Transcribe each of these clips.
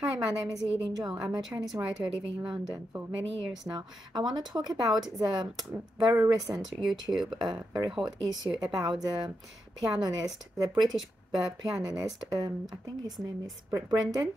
Hi, my name is Yilin Zhong. I'm a Chinese writer living in London for many years now. I want to talk about the very recent YouTube, uh, very hot issue about the pianist, the British uh, pianist. Um, I think his name is Brendan.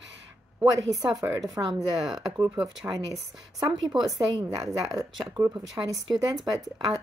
What he suffered from the a group of Chinese. Some people are saying that that a group of Chinese students, but uh,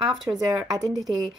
after their identity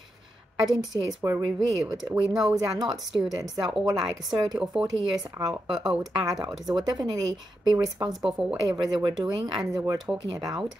identities were revealed, we know they are not students. They're all like 30 or 40 years uh, old adults. They will definitely be responsible for whatever they were doing and they were talking about.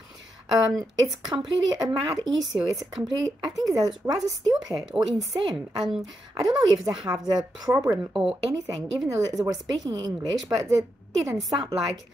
Um, it's completely a mad issue. It's completely, I think it's rather stupid or insane. And I don't know if they have the problem or anything, even though they were speaking English, but they didn't sound like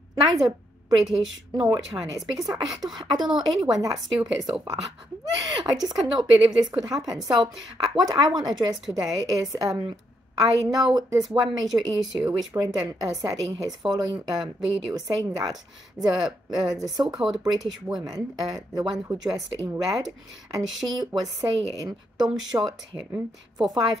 neither British nor Chinese because I don't I don't know anyone that stupid so far. I just cannot believe this could happen. So what I want to address today is um, I know there's one major issue which Brendan uh, said in his following um, video, saying that the uh, the so-called British woman, uh, the one who dressed in red, and she was saying don't shot him for five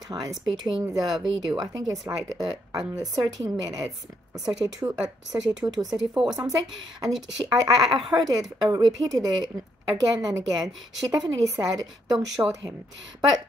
times between the video. I think it's like uh, on the 13 minutes, 32, uh, 32 to 34 or something. And she, I, I, I heard it uh, repeatedly again and again. She definitely said don't shot him, but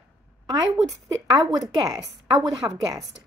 I would I would guess I would have guessed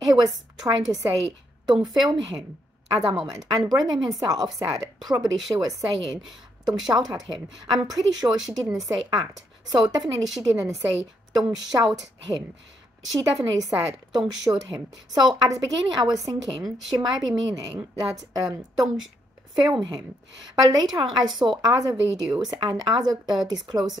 he was trying to say don't film him at that moment. And Brendan himself said probably she was saying don't shout at him. I'm pretty sure she didn't say at. So definitely she didn't say don't shout him. She definitely said don't shoot him. So at the beginning I was thinking she might be meaning that um, don't film him. But later on I saw other videos and other uh, disclosed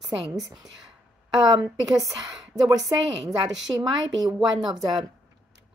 things um, because they were saying that she might be one of the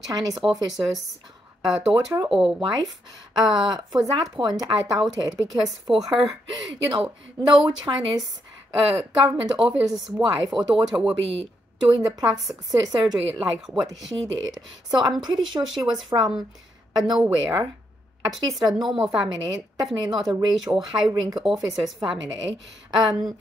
Chinese officers' uh, daughter or wife. Uh, for that point, I doubted because for her, you know, no Chinese uh, government officer's wife or daughter will be doing the plastic surgery like what she did. So I'm pretty sure she was from a nowhere at least a normal family, definitely not a rich or high rank officer's family. Um,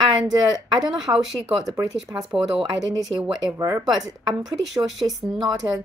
and uh, I don't know how she got the British passport or identity, whatever, but I'm pretty sure she's not a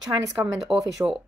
Chinese government official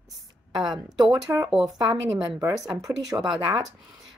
um, daughter or family members. I'm pretty sure about that.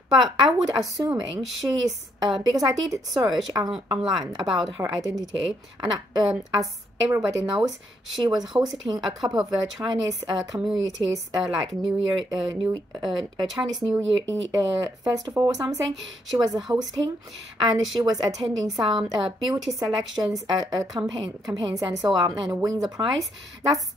But I would assuming she's uh, because I did search on online about her identity, and um, as everybody knows, she was hosting a couple of uh, Chinese uh, communities uh, like New Year, uh, New uh, Chinese New Year festival or something. She was hosting, and she was attending some beauty selections campaign campaigns and so on, and win the prize. That's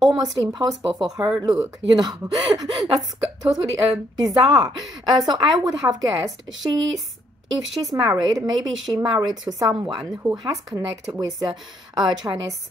almost impossible for her look you know. That's totally uh, bizarre. Uh, so i would have guessed she's if she's married maybe she married to someone who has connected with uh, uh, chinese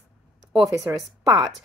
officers. But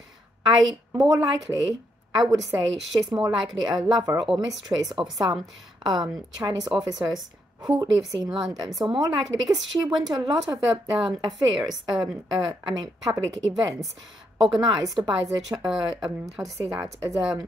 i more likely i would say she's more likely a lover or mistress of some um, chinese officers who lives in London. So more likely because she went to a lot of uh, um, affairs, um, uh, I mean public events organized by the uh, um, how to say that the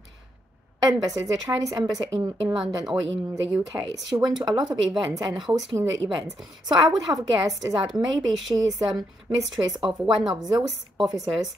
embassy, the Chinese embassy in, in London or in the UK. She went to a lot of events and hosting the events. So I would have guessed that maybe she is um, mistress of one of those officers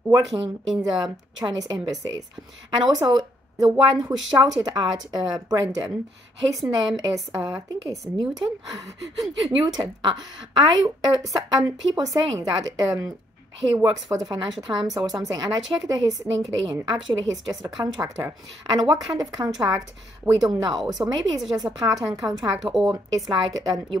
working in the Chinese embassies. And also the one who shouted at uh, Brendan, his name is, uh, I think it's Newton? Newton. Uh, I, uh, so, um, people saying that um, he works for the Financial Times or something. And I checked his LinkedIn. Actually, he's just a contractor. And what kind of contract, we don't know. So maybe it's just a part-time contract or it's like um, you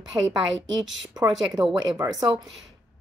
pay by each project or whatever. So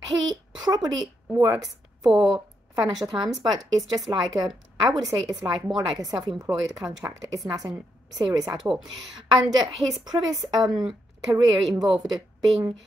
he probably works for Financial Times, but it's just like, a, I would say it's like more like a self-employed contract. It's nothing serious at all. And his previous um, career involved being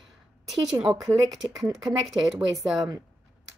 teaching or connected with um,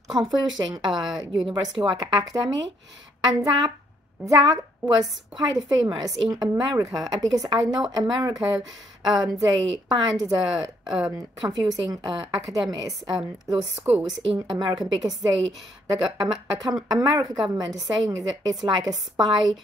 Confucius uh, University like Academy, and that that was quite famous in America because I know America um, they banned the um, Confucius uh, academies um, those schools in America because they like a, a, American government saying that it's like a spy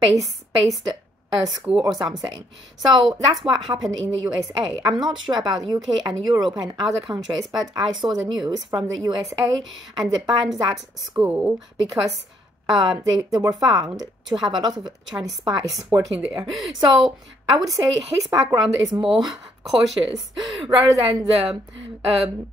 based based a school or something. So that's what happened in the USA. I'm not sure about UK and Europe and other countries, but I saw the news from the USA and they banned that school because um, they, they were found to have a lot of Chinese spies working there. So I would say his background is more cautious rather than the um,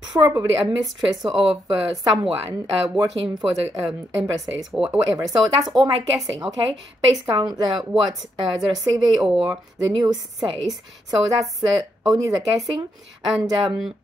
probably a mistress of uh, someone uh, working for the um, embassies or whatever. So that's all my guessing, okay, based on the what uh, the CV or the news says. So that's only the guessing. And um,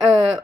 uh,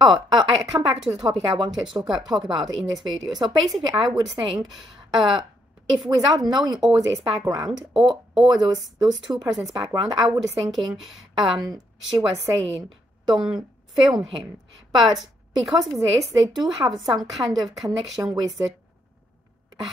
oh, I come back to the topic I wanted to talk, talk about in this video. So basically, I would think. Uh, if without knowing all this background or all those those two persons background, I would thinking um, she was saying don't film him. But because of this, they do have some kind of connection with the uh,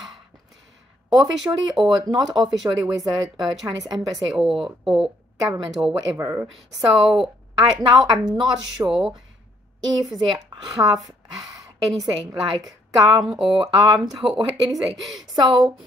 officially or not officially with the uh, Chinese embassy or or government or whatever. So I now I'm not sure if they have anything like gun or armed or anything. So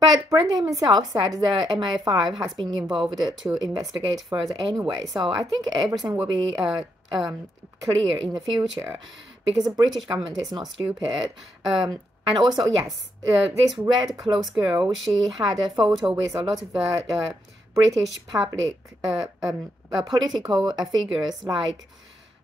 but Brendan himself said the MI5 has been involved to investigate further anyway. So I think everything will be uh, um, clear in the future because the British government is not stupid. Um, and also, yes, uh, this red clothes girl, she had a photo with a lot of uh, uh, British public uh, um, uh, political figures like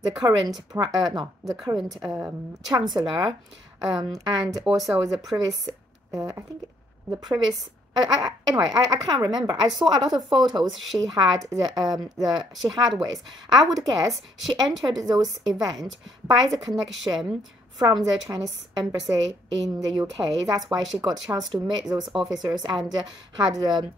the current, no, the current um, chancellor, um, and also the previous, I think the previous I, I, anyway, I, I can't remember. I saw a lot of photos she had the um the she had with. I would guess she entered those events by the connection from the Chinese embassy in the UK. That's why she got chance to meet those officers and uh, had the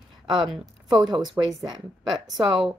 um, photos with them. But so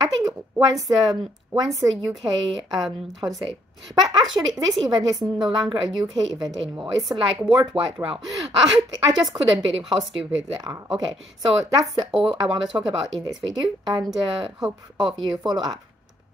I think once um once the UK um how to say but actually this event is no longer a UK event anymore. It's like worldwide round I, I just couldn't believe how stupid they are. Okay so that's all I want to talk about in this video and uh, hope all of you follow up.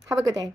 Have a good day